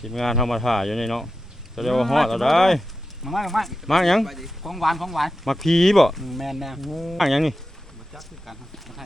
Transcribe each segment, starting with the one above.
ทีมงานทำมาถ่ายอยู่นี่เนาะจะเรียกว่าฮอดแล้วได้มามามามากยังของหวานของหวานมักพีบ่อืมแมนแม่นมากยังนี่มาจับคือกันครับมาให้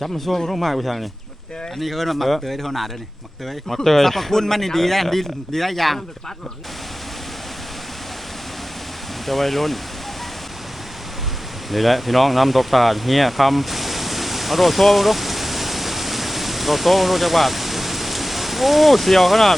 จับมันซัวบ่ต้องมากไปทางนี่อันนี้เขาเรียกว่าหมักเตยเท่าหนาเด้อนี่หมักเตยมักเตยสรรพคุณมันนี่ดีได้ดีดีได้อย่างจะวัยรุ่นนี่แหละพี่น้องน้ำตกตาดเฮียคำเอาโดดโซ่ลงดูโดดโซ่ลงดูจักบาท โอ้เสียวขนาด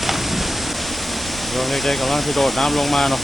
ลงเด็กๆกำลังที่โดดน้ำลงมาเนาะ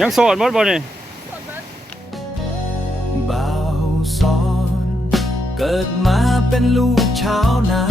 ยังโสดมดบ่นี่บ่าวสอนเกิดมาเป็นลูกชาวนา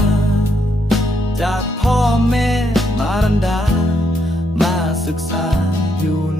จากพ่อแม่มารดา มาศึกษาอยู่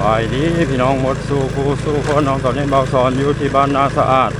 บายดีพี่น้องหมดสู่ผู้สู่คนน้องตอนนี้เบาสอนอยู่ที่บ้านนาสะอาด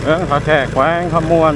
เมืองท่าแขกแขวงขมวน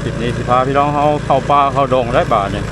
คลิปนี้สิพาพี่น้องเขาเข้าป่าเข้าดงได้บาทเนี่ย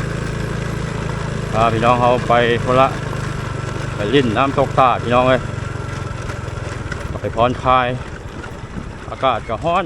พาพี่น้องเขาไปคนละไปลิ้นน้ำตกตาพี่น้องเลยไปพรคลาย อากาศก็ร้อน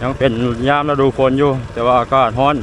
ยังเป็นยามฤดูฝนอยู่ แต่ว่าอากาศร้อน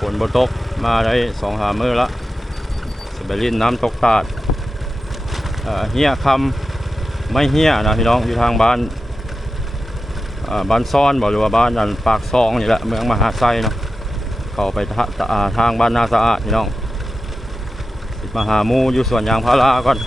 ฝนบนตกมาได้สองสามมื้อละ สไปลินน้ำตกตาดเฮียคำไม่เฮียนะพี่น้องอยู่ทางบ้านบ้านซ่อนบอกหรือว่าบ้านอันปากซองนี่แหละเมืองมหาไซเนาะเข้าไปทาทางบ้านนาสะอาดพี่น้องสิมาหามูอยู่สวนยางพาราก่อน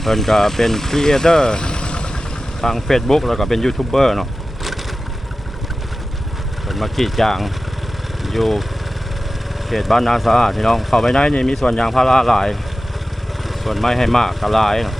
เพิ่นก็เป็นครีเอเตอร์ทาง Facebook แล้วก็เป็นยูทูบเบอร์เนาะเพิ่นมากรีดยางอยู่ ขตบ้านนาสะอาดพี่น้องเข้าไปในนี่มีสวนยางพาราหลาย ส่วนไม้ให้มากก็หลายเนาะ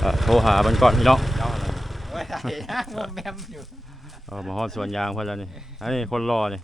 เอ่อโทรหามันก่อนพี่น้องโอ้ยไอ้ฮะงมแมมอยู่เอามาฮอดสวนยางเพิ่นแล้วนี่อันนี้คนรอนี่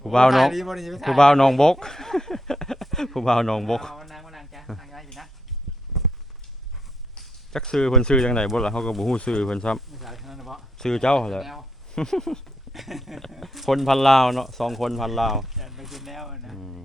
ผู้บ่าวน้องผู้บ่าวน้องบกผู้บ่าวน้องบกเอานางมานางจ้ะนางได้อยู่นะจักซื้อเพิ่นซื้อจังไดบ่ล่ะเฮาก็บ่ฮู้ซื้อเพิ่นซ้ำไม่ใช่นั่นนะเพาะซื้อเจ้าแหละแนว คนพันลาวเนาะสองคนพันลาวแนวไปกินแนวนะอืม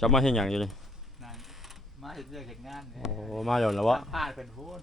จะมาเฮ็ดหยังอยู่นี่นางมาเห็นเรื่องเห็นงานเนี่ยโอ้มาโดนแล้วบ่สัมพลาดเป็นพูด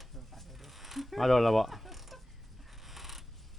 มาโดนแล้วบ่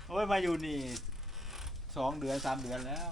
โอ้ยมาอยู่นี่สองเดือนสามเดือนแล้ว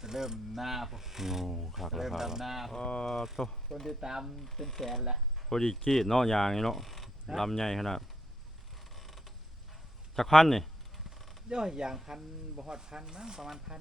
จะเริ่มหน้าพวกโอ้คักแล้วเริ่มคักดำหน้าพวอ๋กอโตคนที่ตามเป็นแสนละพอดีกรีดเนาะยางนี่เนาะฮะลำใหญ่ขนาดจักพันนี่ ย่อยอย่างพันบ่ฮอดพันมั้งประมาณพัน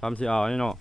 ทำสิเอานี่เนาะ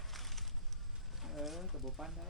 เออกระบุปันได้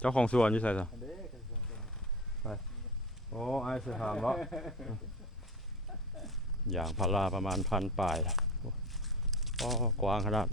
เจ้าของสวนอยู่ใส่ซะอันเด้อกระบุปันโอ้ไอ้สิถามว่าอย่างพาราประมาณพันปลายล่ะโอ้กว้างขนาด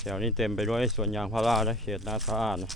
แถวนี้เต็มไปด้วยสวนยางพาราและเขตนาสะอาดนะ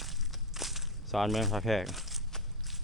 สารเมืองท่าแขก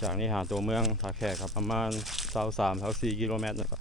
จากนี้หาตัวเมืองท่าแขกครับประมาณเท่าสามเท่าสี่กิโลเมตรนะครับ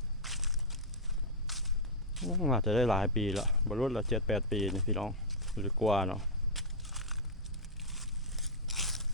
อาจจะได้หลายปีละบรรลุละเจ็ดแปดปีนี่พี่น้องหรือกว่าเนาะ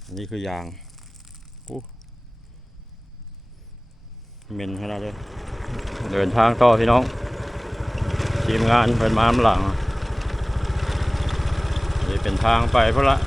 อันนี้คือยางอู้เหม็นขนาดเลย เดินทางต่อพี่น้อง ทีมงานเพิ่นมา้างหลัง นี่เป็นทางไปพุ่นละ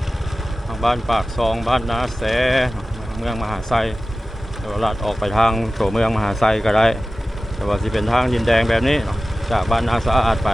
ทางบ้านปากซองบ้านนาแสเมืองมหาไซเดี๋ยวลัดออกไปทางตัวเมืองมหาไซก็ได้ แต่ว่าสิเป็นทางดินแดงแบบนี้ จากบ้านนาสะอาดไป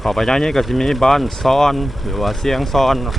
ขอไปด้านนี้ก็จะมีบ้านซ่อนหรือว่าเสียงซ่อนเนาะ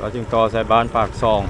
ก็จึงต่อใส่บ้านปากซอง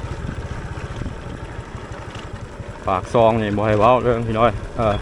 ปากซองนี่บ่ให้ว้าเรื่องพี่น้อยเออ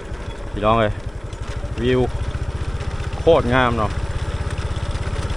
พี่น้องเลยวิวโคตรงามเนาะ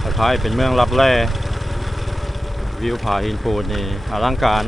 คล้ายเป็นเมืองรับแร่วิวผาหินปูนนี่อลังการ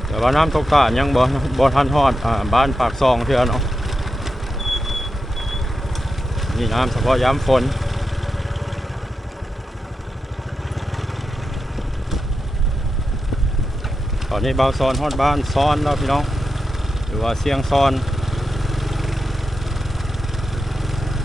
แต่ ว่าน้ำตกตายังบ่บ่ทันฮอดอ่าบ้านปากซองเทื่อเนาะนี่น้ำเฉพาะยามฝนตอนนี้เบาซอนฮอดบ้านซ้อนแล้วพี่น้องหรือว่าเสียงซ้อน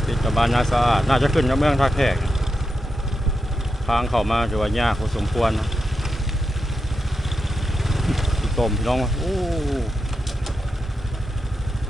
ติดกับบ้านนาสะอาดน่าจะขึ้นจากเมืองท่าแขกทางเข้ามาถือว่ายากพอสมควรนะ ต้มพี่น้องโอ้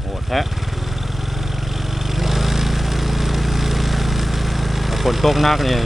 โหดแท้ฝนตกหนักนี่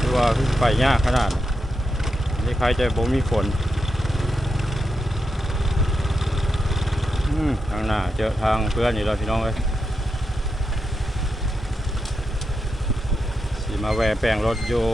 คือว่าไปยากขนาดนี่ใครจะบ่มีฝนอืมทางหน้าเจอทางเพื่อนนี่แล้วพี่น้องเอ้ยสีมาแวแปลงรถอยู่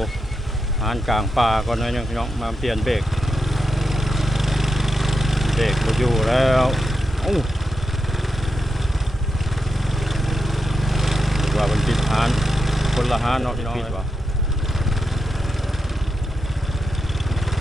หานกลางป่าก่อนหน่อยนึงพี่น้องมาเปลี่ยนเบรก เด็กมาอยู่แล้วเอ้าว่ามันปิดหานคนละหานเนาะพี่น้องปิดวะ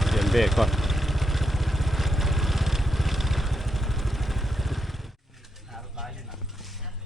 เปลี่ยนเบรกก่อน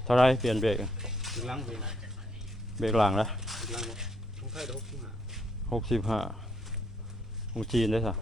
เท่าไรเปลี่ยนเบรกล้างเวลาเบรกหลังแล้วล้างรถต้องใช้ดอกขึ้นมาหกสิบห้าของจีนได้สะ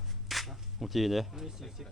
ของจีนเด้มีสี่สิบ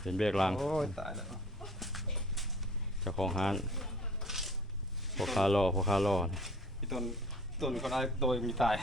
เปลี่ยนเบรกหลังโอ้ยตายแล้วเจ้าของห้านพ่อค้ารอพ่อค้ารอพี่ต้นต้นก็ได้โดยมีตาย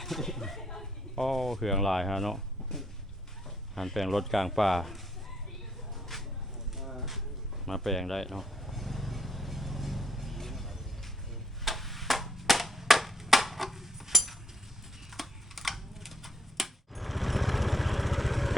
โอ้เครื่องลายฮะเนาะหันแปลงรถกลางป่า มาแปลงได้เนาะ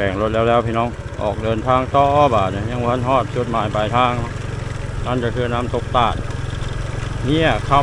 แปลงรถแล้วแล้วพี่น้องออกเดินทางต่อบาทเนี่ยยังวันฮอดจุดหมายปลายทางนั่นจะคือน้ำตกตาดเนี่ยคำ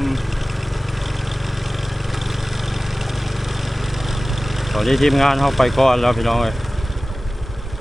ตอนนี้ทีมงานเข้าไปก่อนแล้วพี่น้องเลย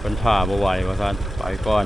เป็นถ่าบไหวว่าท่านไปก่อน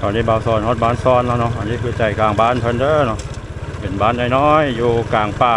ตอนนี้บาวซอนฮอตบ้านซอนแล้วเนาะอันนี้คือใจกลางบ้านเพิ่นเด้อเนาะเป็นบ้านน้อยๆอยู่กลางป่า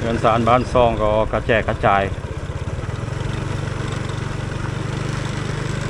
เงินสารบ้านซองก็กระแจกกระจาย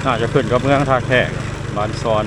น่าจะขึ้นกับเมืองท่าแขกบ้านซอน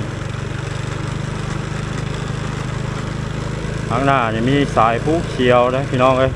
ข้างหน้านี่มีสายภูเขียวนะพี่น้องเอ้ย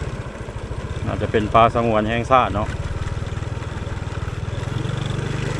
น่าจะเป็นป่าสงวนแห่งชาติเนาะ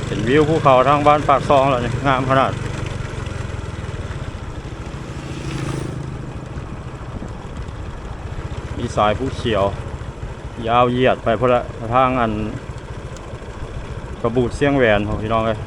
เป็นวิวภูเขาทางบ้านปากซองแล้วนี่งามขนาดมีสายผู้เขียว ยาวเหยียดไปพละทางอันกระบูดเสียงแหวนของพี่น้องเลย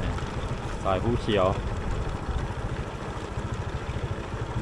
นี่สายผู้เขียว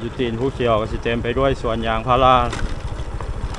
ยูตีนผู้เขียวก็สิเต็มไปด้วยสวนยางพารา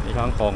มีทั้งของ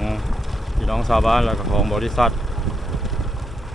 พี่น้องชาวบ้านแล้วก็ของบริษัท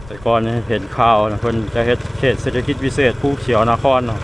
แต่ก่อนนี่เห็นข่าวนะเพิ่นจะเฮ็ดเขตเศรษฐกิจพิเศษผู้เขียวนครเนาะ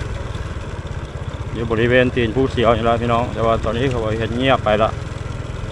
อยู่บริเวณตีนผู้เขียวนี่แหละพี่น้อง แต่ว่าตอนนี้เขาบอกเห็นเงียบไปละ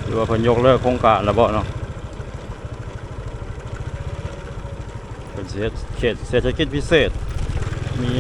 หรือว่าเพิ่นยกเลิกโครงการแล้วบ่เนาะเป็นเขตเศรษฐกิจพิเศษ มี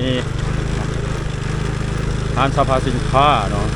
ร้านสภาสินค้าเนาะ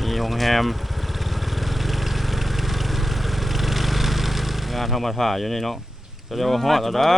มีโรงแรมงานธรรมถ่ายอยู่นี่เนาะจะเรียกว่าฮอดแล้วได้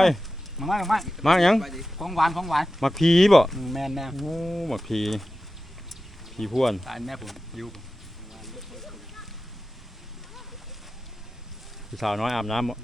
มาไม่ไม่มากยังของหวานของหวานมักพีบ่อืมแม่นแม่โอ้มักพีพีพ่วนตายแม่ผมอยู่พี่สาวน้อยอาบน้ำบ่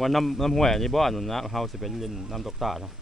วันน้ำน้ำห้วยอันนี้บ่อันนั้นนะเฮาสิเป็นเล่นน้ำตกตาดเนาะ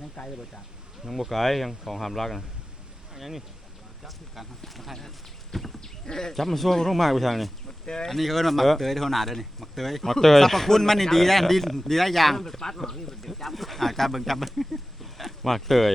ยังไกลเลยบ่จ้ะยังบ่ไกลยังของหามรักนะยังนี่จักคือกันฮะจับมาสู้ต้องมาไปทางนี่อันนี้เขาเรียกว่าหมักเตยเท่าหนาเด้อนี่หมักเตยมักเตยสรรพคุณมันนี่ดีได้ดีดีได้อย่างอ่าจับเบิ่งจับเบิ่งมากเตย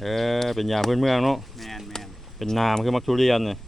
เออเป็นยาพื้นเมืองเนาะแม่นแม่นเป็นนามคือมักทุเรียนนี่เ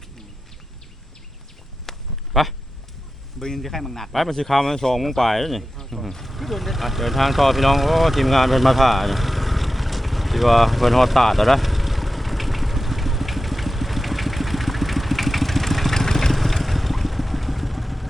บิ่งจะให้มังหนัดไปมันสิคำมันสองมงปลายแล้วนี่อะเดินทางต่อพี่น้องโอ้ทีมงานเพิ่นมาถ่ายที่ว่าเพิ่นฮอดตาดแล้วนะ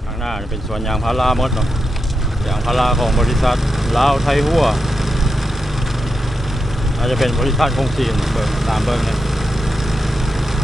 ข้างหน้าเป็นสวนยางพาราหมดเนาะยางพาราของบริษัทลาวไทยหัวอาจจะเป็นบริษัทคงซีนเบิ่งตามเบิ่งเนี่ย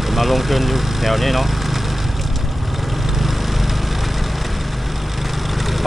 เดินมาลงทุนอยู่แถวนี้เนาะ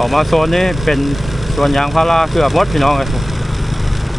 ออกมาโซนนี้เป็นสวนยางพาราเกือบหมดพี่น้องเลย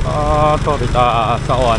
อ๋อโทษไปตาสะอ่อน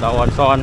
สะอ่อนซ้อน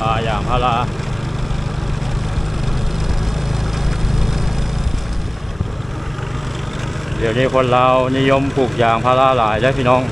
ป่ายางพาราเดี๋ยวนี้คนเรานิยมปลูกยางพาราหลายได้อพี่น้อง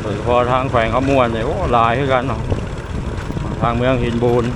โดยเฉพาะทางแขวงขมวนเนี่ยโอ้หลายคือกันเนาะททางเมืองหินบูน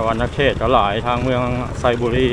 สวรรณเขตก็หลายทางเมืองไซบุรี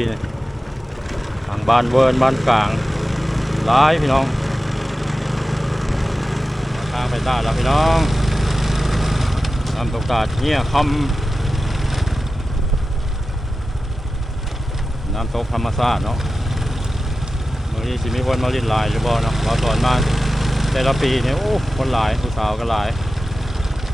ทางบ้านเวิร์นบ้านกลางหลายพี่น้องทางไปตาแล้วพี่น้องน้ำตกตาดเนี่ยคำน้ำตกธรรมชาติเนาะเมื่อนี้สิมีคนมาลินหลายหรือบ่เนาะเราสอนมาแต่ละปีเนี่ยโอ้คนหลายผู้สาวก็หลาย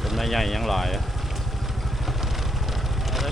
ต้นใหญ่ยังหลายอะ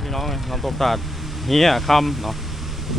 พี่น้องน้ำตกตาดเฮียคำเนาะ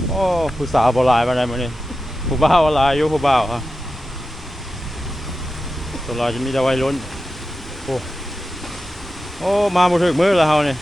โอ้ผู้สาวบลายมาได้มาเนี่ยผู้บ่าวบลายอยู่ผู้บ่าวฮะส่วนเราจะมีแต่วัยรุ่นโอ้โอ้มาบ่ถึงมือแล้วเฮานี่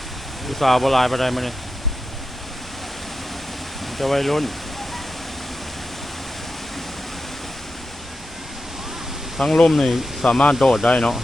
ผู้สาวบลายมาได้มาเนี่มีแต่วัยรุ่นทั้งล่มนี่สามารถโดดได้เนาะ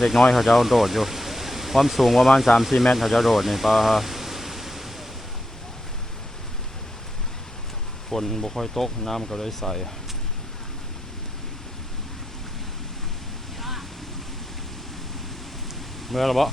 เด็กน้อยเขาจะโดดอยู่ ความสูงประมาณ3-4เมตรเขาจะโดดนี่ปลา ฝนบ่ค่อยตกน้ำก็เลยใสเมื่อแล้วบ่อ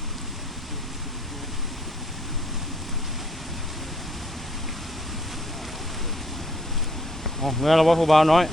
๋อเมื่อแล้วบ่ผู้บ่าวน้อย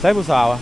ใช่ผู้สาวอะ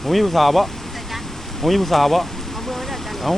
ผมมีผู้สาวบ่ใส่กันผมมีผู้สาวบ่เอามือไว้จัดกันเอ้า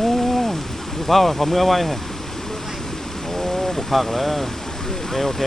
ผู้สาวเขาเมื่อไว้ให้มือไว้โอ้บุกคักแล้วโอเคโอเค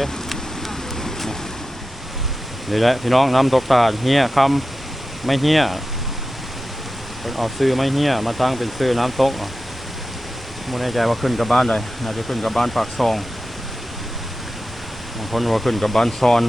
นี่แหละพี่น้องน้ำตกตาดเฮียคำไม่เฮียเป็นเอาซื้อไม่เฮียมาตั้งเป็นซื้อน้ำตกไม่แน่ใจว่าขึ้นกับบ้านใดน่าจะขึ้นกับบ้านปากซองบางคนว่าขึ้นกับบ้านซอน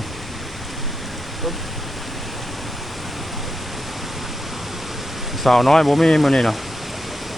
สาวน้อยบ่มีมือนี้เนาะ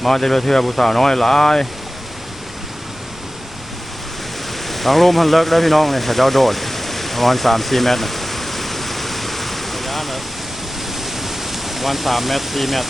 มาแต่ละเทื่อผู้สาวน้อยหลายทางลุ่มมันเลิกได้พี่น้องเลยเขาเจ้าโดดประมาณสามสี่เมตรนะยะนะ ประมาณสามเมตรสี่เมตร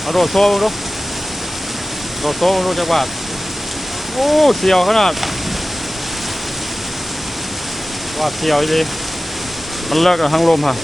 เอาโดดโซ่ดูโดดโซ่ดูจักรบาทโอ้เสียวขนาดวาดเสียวดีมันเลิกกับทั้งลมค่ะ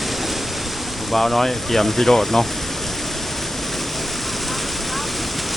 บาน้อยเกี่ยมที่โดดเนาะ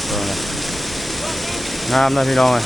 เออเนี่ยงามนะพี่น้องเลย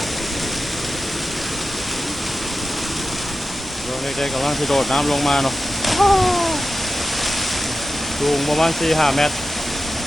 เด็กๆกำลังสิโดดน้ำลงมาเนาะ สูงประมาณ4 5เมตร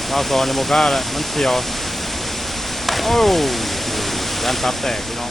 เราสอนในโมก้าแหละมันเสียว โอ้ยันตับแตกพี่น้อง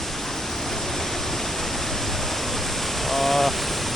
เอ่อ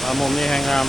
มามุมนี้แหงงาม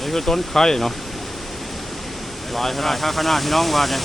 นี่คือต้นไข่เนาะลายขนาดค่าขนาดพี่น้องว่าเนี่ย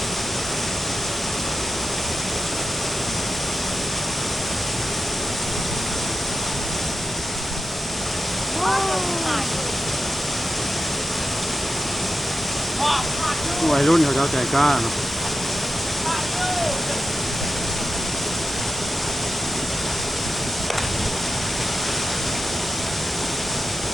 วั ยรุ่นเขาจะใจกล้าเนาะ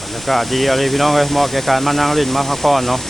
บรรยากาศดีอะไรพี่น้องเลยเหมาะแก่การมานั่งเลินมาพักผ่อนเนาะ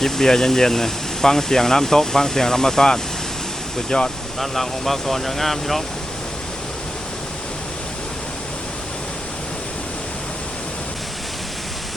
จิบเบียร์เย็นๆเลยฟังเสียงน้ำตกฟังเสียงธรรมชาติสุดยอดด้านหลังของบาซอนอย่างงามพี่น้อง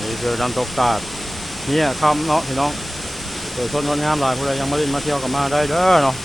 นี่คือน้ำตกตาดเนี่ยคำเนาะพี่น้องเกิดชนคนงามหลายผู้ใดยังมาเล่นมาเที่ยวกับมาได้เด้อเนาะ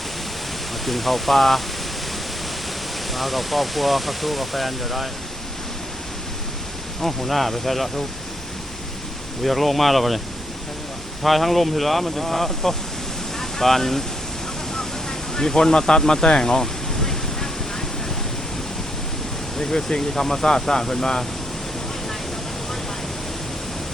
มากินข้าวปลามากับครอบครัวกับสู้กับแฟนจะได้อ๋อหัวหน้าไปใส่ละทุกเวียกโลงมาแล้วปะเนี่ยทายทั้งลมทีละมันจะขาดบานมีคนมาตัดมาแต่งเนาะนี่คือสิ่งที่ธรรมชาติสร้างขึ้นมา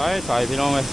น้ำจะใสใสพี่น้องเลย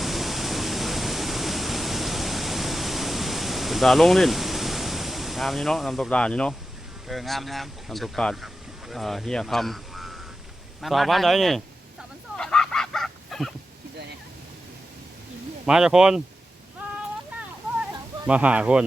เป็นตาลงลิ้นงามนี่เนาะน้ำตกตาดนี่เนาะเอองามงามน้ำตกตาดอ่าเฮียคำสาวบ้านใดนี่สาวมันโซ่กินด้วยเนี่ยมาจากคน มาหาคน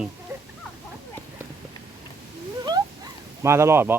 มาตลอดบ่บ่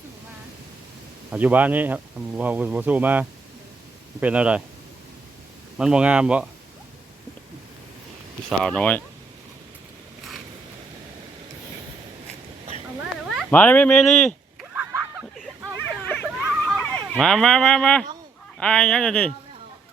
สู่มาอะอยู่บ้านนี้ครับบ่บ่บ่สู้มามันเป็นอะไร มันบ่งามบ่พี่สาวน้อยเอามาเลยวะมาเลยแม่เมลีเอาเถอะมามามามาอายยังจะดิ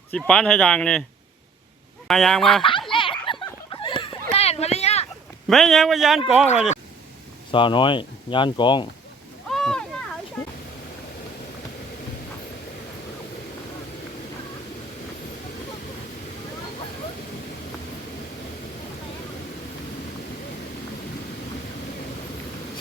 สิปันให้ดังนี่มายางมาแล่นมาเลยเนี่ยแม่นยังว่ายานกองมาดิสาวน้อย ยานกอง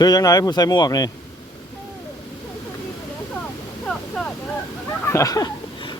ซื้อยังไงผู้ใส่หมวกนี่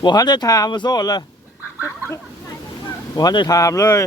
บ่ทันได้ถามมาโซดเลยบ่ทันได้ถามเลย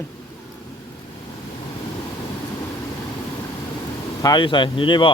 ทายอยู่ใส่นี่นี่บ่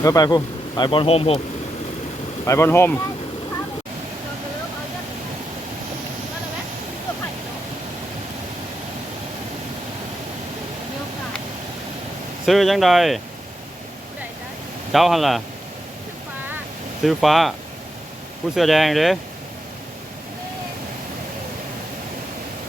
เออไปพูไปบอลโฮมพูไปบอลโฮม ซื้อยังไงเจ้าหันล่ะซื้อฟ้า ผู้เสื้อแดงเด้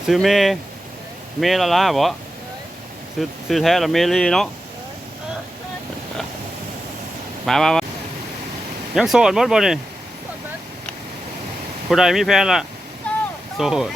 ซื้อเมเมละลาบ่ซื้อซื้อแท้ละเมลีเนาะมามามายังโสดหมดบ่นี่ผู้ใดมีแฟนละโสด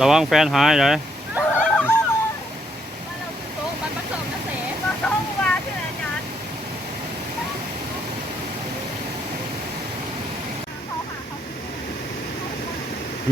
ระวังแฟนหายเลย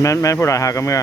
แม่นแม่นผู้ใดหากระเมือ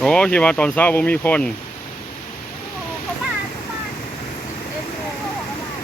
โอ้คิดว่าตอนเช้าบ่มีคน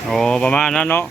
โอ้ประมาณนั้นเนาะ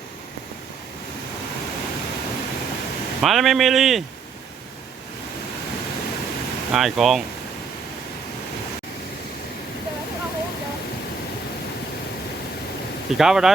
มาแล้วไหม่เมลีอ้ายกองสิกลับมาได้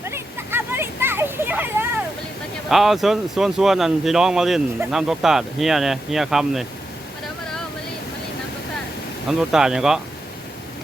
เอาเอาส่วนส่วนส่วนอันที่น้องมาเล่นน้ำตกตาดเฮียเนี่ยเฮียคำเนี่ยมาเด้อมาเด้อมาลีมาลีน้ำตุ๊กตาน้ำตกตาดเนี่ยงก็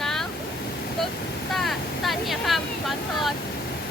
น้ำตุ๊กตาตาเหียคำบ้านซอน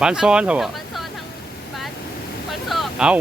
บ้านซ้อนเถอะบ่บ้านซอนทั้งบ้านบ้านซอกเอา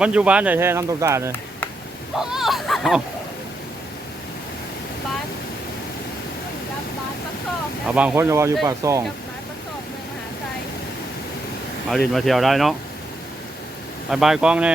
มันอยู่บ้านไหนแท้น้ำตกตาดเนี่ยโอ้เอาบ้านกับบ้านบ้านซอกเอาบางคนก็ว่าอยู่ปากซ่องกับบ้านบ้านซอกเมืองมหาไซมาเล่นมาเที่ยวได้เนาะ บายบายกองแน่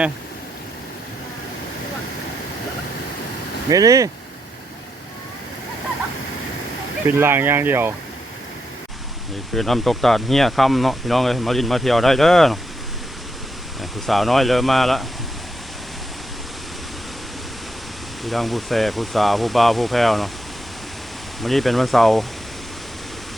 เมลีปินล่างอย่างเดียวนี่คือน้ำตกตาดเฮียคำเนาะพี่น้องเลยมาลินมาเที่ยวได้เด้อผู้สาวน้อยเริ่มมาละพี่ดังผู้แสผู้สาวผู้บ่าวผู้แพ้วเนาะวันนี้เป็นวันเสาร์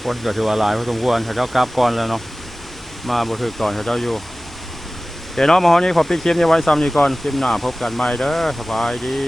คนก็ถือว่าหลายพอสมควรเขาเจ้ากราบก่อนแล้วเนาะมาบ่ถึกก่อนเขาเจ้าอยู่ เดี๋ยวน้องมาฮอนี้ขอปิดคลิปนี้ไว้ซ้ำนี้ก่อน คลิปหน้าพบกันใหม่เด้อสบายดี